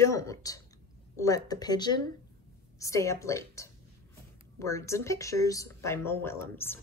Don't let the pigeon stay up late. Words and Pictures by Mo Willems.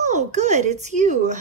Oh, good, it's you.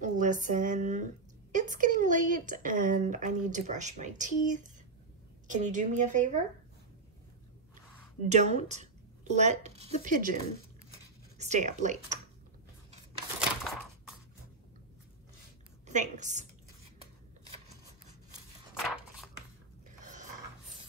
Listen, it's getting late and I need to brush my teeth. Can you do me a favor? Don't let the pigeon stay up late. Thanks.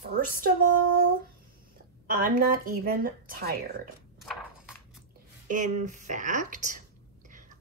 First of all, I'm not even tired. In fact,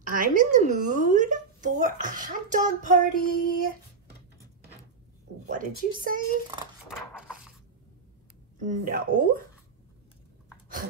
I'm in the mood for a hot dog party. What did you say? No.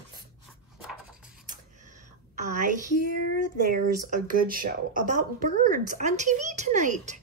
I hear there's a good show about birds on TV tonight.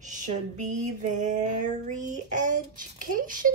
Should be very educational.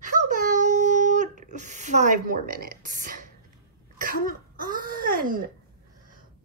How about five more minutes? Come on.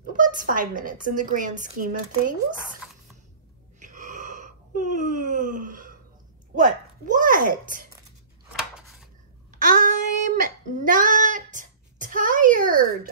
What's five minutes in the grand scheme of things? what? What? I'm not tired.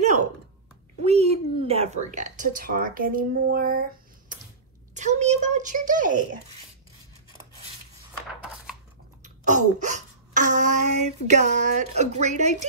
You know, we never get to talk anymore. Tell me about your day. Oh, I've got a great idea.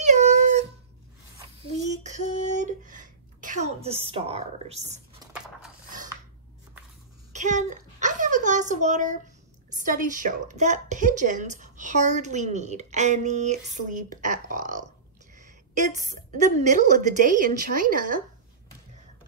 We could count the stars. Can I have a glass of water? Studies show that pigeons hardly need any sleep at all. It's the middle of the day in China.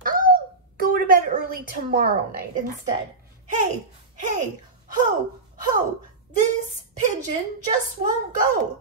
I'll go to bed early tomorrow night instead. Hey, hey, ho, ho, this pigeon just won't go.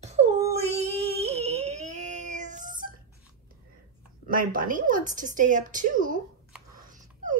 Please. My bunny wants to stay up too.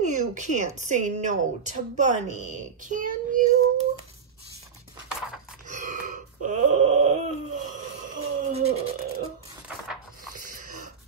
You can't say no to Bunny, can you?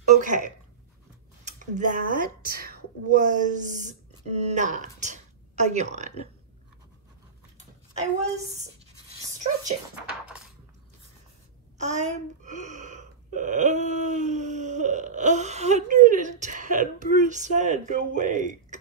Okay, that was not a yawn. I was stretching. I'm 110% awake.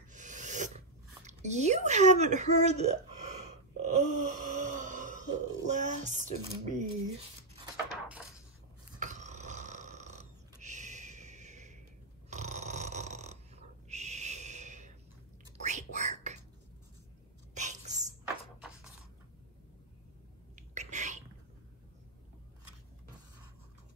You haven't heard the uh, last of me.